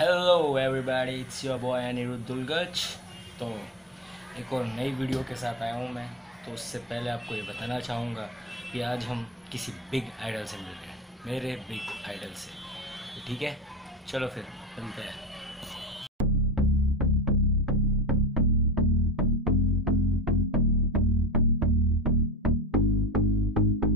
Hello everybody it's your boy Anirudh दुलगच तो एक और नई वीडियो के साथ आया हूँ मैं। तो उससे पहले आपको ये बताना चाहूँगा कि आज हम किसी बिग आइडल से मिल रहे हैं। मेरे बिग आइडल से। ठीक है? चलो फिर, मिलते हैं।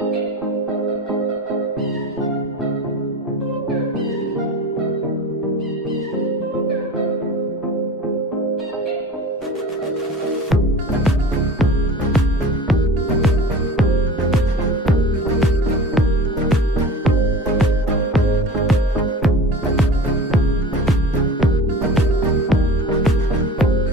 कि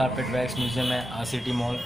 कारपेट वैक्स म्यूज़ियम है R C T mall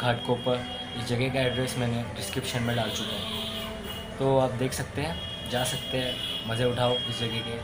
Ghatkopar इस जगह का एड्रेस मैंने डिस्क्रिप्शन में डाल चुका हूँ। तो आप देख सकते हैं, जा सकते हैं, मज़े उठाओ इस जगह के।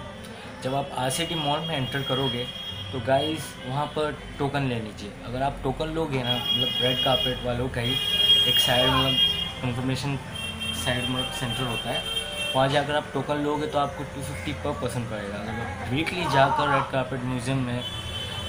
जब आप आर सी टी मॉल में एंटर करोगे तो गाइस वहाँ पर टोकन ले लीजिए। अगर आप टोकन लोगे ना मतलब रेड कारपेट वालों का ही, एक साइड मतलब इन्फॉर्मेशन साइड में सेंटर होता है। वहाँ जाकर आप टोकन लोगे तो आपको टू फिफ्टी पर पर्सन पड़ेगा। अगर वीकली जाकर रेड कारपेट म्यूज़ियम में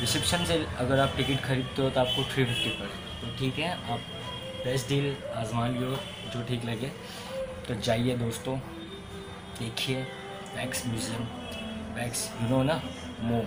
रिसेप्शन से अगर आप टिकट खरीदते हो तो आपको थ्री फिफ्टी पड़ेगा तो ठीक है, आप बेस्ट डील आजमा लियो, जो ठीक लगे। तो जाइए दोस्तों, देखिए wax museum wax you know ना मो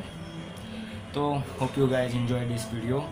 तो hope you guys enjoy this video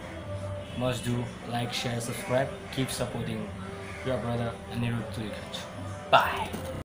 do like, share, subscribe, keep supporting your brother anirudh Tulikaj. bye